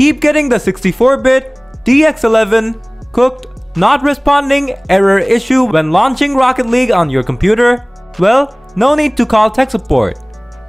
keep getting the 64-bit DX11 cooked not responding error issue when launching Rocket League on your computer? Well, no need to call tech support.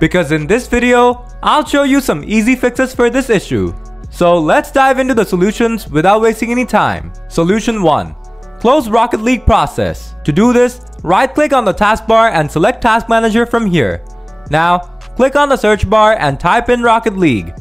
Because in this video, I'll show you some easy fixes for this issue. So let's dive into the solutions without wasting any time. Solution 1. Close Rocket League process. To do this, right click on the taskbar and select Task Manager from here. Now, click on the search bar and type in Rocket League.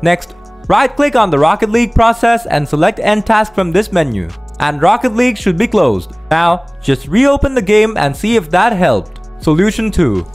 Next, right click on the Rocket League process and select End Task from this menu. And Rocket League should be closed. Now, just reopen the game and see if that helped. Solution 2.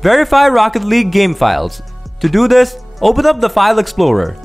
Verify Rocket League game files. To do this, open up the File Explorer.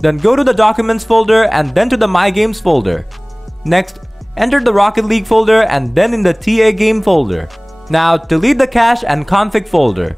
Then go to the Documents folder and then to the My Games folder. Next, enter the Rocket League folder and then in the TA game folder. Now, delete the cache and config folder.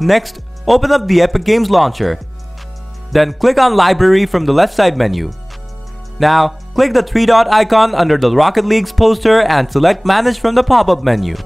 Next, open up the Epic Games launcher. Then click on Library from the left side menu. Now, click the three dot icon under the Rocket League's poster and select Manage from the pop-up menu.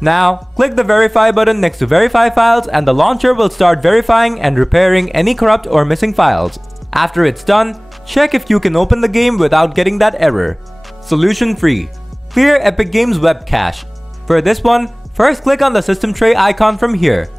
Now, click the Verify button next to Verify Files and the launcher will start verifying and repairing any corrupt or missing files. After it's done, check if you can open the game without getting that error. Solution 3. Clear Epic Games Web Cache. For this one, first click on the system tray icon from here.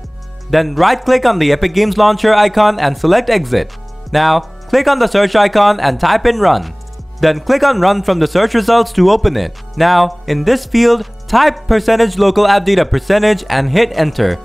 Then right click on the Epic Games Launcher icon and select Exit. Now, click on the search icon and type in Run. Then click on Run from the search results to open it. Now, in this field, type percentage local app data percentage and hit enter.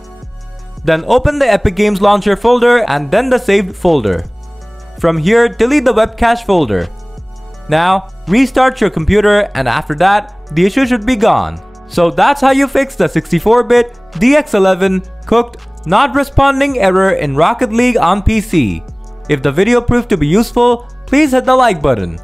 Then open the Epic Games Launcher folder and then the saved folder. From here, delete the web cache folder. Now, restart your computer and after that, the issue should be gone. So that's how you fix the 64-bit DX11 cooked not responding error in Rocket League on PC. If the video proved to be useful, please hit the like button.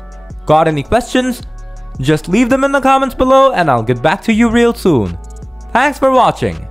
Got any questions? Just leave them in the comments below and I'll get back to you real soon. Thanks for watching.